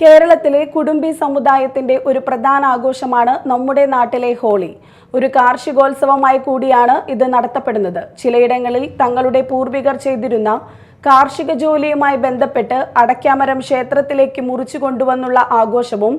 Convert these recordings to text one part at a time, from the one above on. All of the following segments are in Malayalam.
കേരളത്തിലെ കുടുംബി സമുദായത്തിന്റെ ഒരു പ്രധാന ആഘോഷമാണ് നമ്മുടെ നാട്ടിലെ ഹോളി. ഒരു കാർഷികോത്സവമായി കൂടിയാണ് ഇത് നടത്തപ്പെടുന്നത്. ചിലയിടങ്ങളിൽ തങ്ങളുടെ പൂർവികർ ചെയ്തിരുന്ന കാർഷിക ജോലിയുമായി ബന്ധപ്പെട്ട് അടയ്ക്കാമരം ക്ഷേത്രത്തിലേക്ക് മുറിച്ചു കൊണ്ടുവന്നുള്ള ആഘോഷവും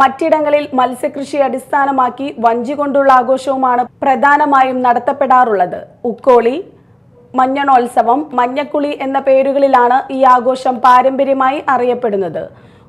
മറ്റിടങ്ങളിൽ മത്സ്യകൃഷി അടിസ്ഥാനമാക്കി വഞ്ചി കൊണ്ടുള്ള ആഘോഷവുമാണ് പ്രധാനമായും നടത്തപ്പെടാറുള്ളത്. ഉക്കോളി മഞ്ഞണോത്സവം മഞ്ഞക്കുളി എന്ന പേരുകളിലാണ് ഈ ആഘോഷം പാരമ്പര്യമായി അറിയപ്പെടുന്നത്.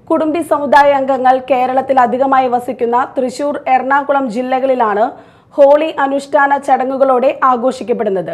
കുടുംബി സമുദായ അംഗങ്ങൾ കേരളത്തിൽ അധികമായി വസിക്കുന്ന തൃശൂർ എറണാകുളം ജില്ലകളിലാണ് ഹോളി അനുഷ്ഠാന ചടങ്ങുകളോടെ ആഘോഷിക്കപ്പെടുന്നത്.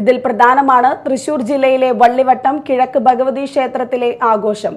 ഇതിൽ പ്രധാനമാണ് തൃശൂർ ജില്ലയിലെ വള്ളിവട്ടം കിഴക്ക് ഭഗവതി ക്ഷേത്രത്തിലെ ആഘോഷം.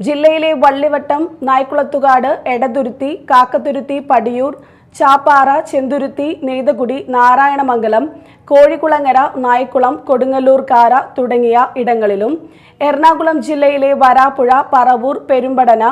ജില്ലയിലെ വള്ളിവട്ടം നായ്ക്കുളത്തുകാട് എടതുരുത്തി കാക്കത്തുരുത്തി പടിയൂർ ചാപ്പാറ ചെന്തുരുത്തി നെയ്തകുടി നാരായണമംഗലം കോഴിക്കുളങ്ങര നായ്ക്കുളം കൊടുങ്ങല്ലൂർക്കാര തുടങ്ങിയ ഇടങ്ങളിലും എറണാകുളം ജില്ലയിലെ വരാപ്പുഴ പറവൂർ പെരുമ്പടന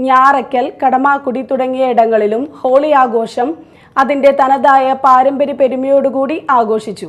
ഞാറയ്ക്കൽ കടമാക്കുടി തുടങ്ങിയ ഇടങ്ങളിലും ഹോളി ആഘോഷം അതിന്റെ തനതായ പാരമ്പര്യ പെരുമയോടുകൂടി ആഘോഷിച്ചു.